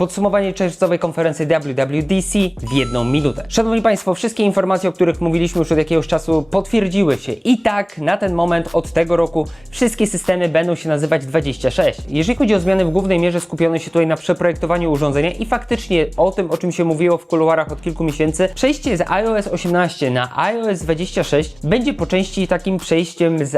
Podsumowanie czerwcowej konferencji WWDC w jedną minutę. Szanowni Państwo, wszystkie informacje, o których mówiliśmy już od jakiegoś czasu, potwierdziły się. I tak, na ten moment od tego roku wszystkie systemy będą się nazywać 26. Jeżeli chodzi o zmiany, w głównej mierze skupiono się tutaj na przeprojektowaniu urządzenia i faktycznie o tym, o czym się mówiło w kuluarach od kilku miesięcy, przejście z iOS 18 na iOS 26 będzie po części takim przejściem z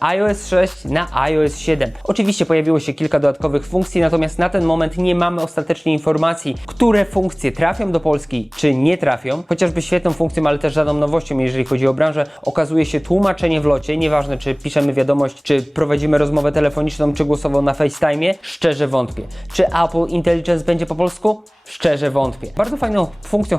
iOS 6 na iOS 7. Oczywiście pojawiło się kilka dodatkowych funkcji, natomiast na ten moment nie mamy ostatecznie informacji, które funkcje trafią do Polski, czy nie trafią. Chociażby świetną funkcją, ale też żadną nowością, jeżeli chodzi o branżę, okazuje się tłumaczenie w locie. Nieważne, czy piszemy wiadomość, czy prowadzimy rozmowę telefoniczną, czy głosową na FaceTime. Szczerze wątpię. Czy Apple Intelligence będzie po polsku? Szczerze wątpię. Bardzo fajną funkcją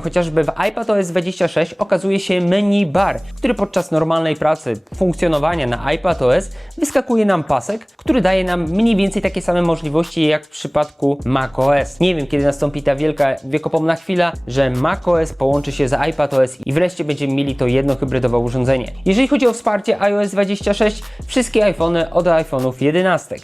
chociażby w iPadOS 26 okazuje się menu bar, który podczas normalnej pracy, funkcjonowania na iPadOS wyskakuje nam pasek, który daje nam mniej więcej takie same możliwości jak w przypadku macOS. Nie wiem kiedy nastąpi ta wielka, wiekopomna chwila, że macOS połączy się z iPadOS i wreszcie będziemy mieli to jedno hybrydowe urządzenie. Jeżeli chodzi o wsparcie iOS 26, wszystkie iPhony od iPhone'ów 11.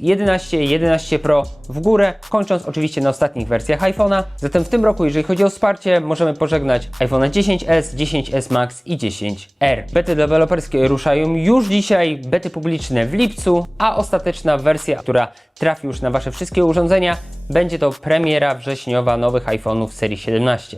11, 11 Pro w górę, kończąc oczywiście na ostatnich wersjach iPhone'a. Zatem w tym roku, jeżeli chodzi o wsparcie, możemy pożegnać iPhone 10s, 10s Max i 10R. Bety deweloperskie ruszają już dzisiaj, bety publiczne w lipcu, a ostateczna wersja, która trafi już na Wasze wszystkie urządzenia, będzie to premiera wrześniowa nowych iPhone'ów serii 17.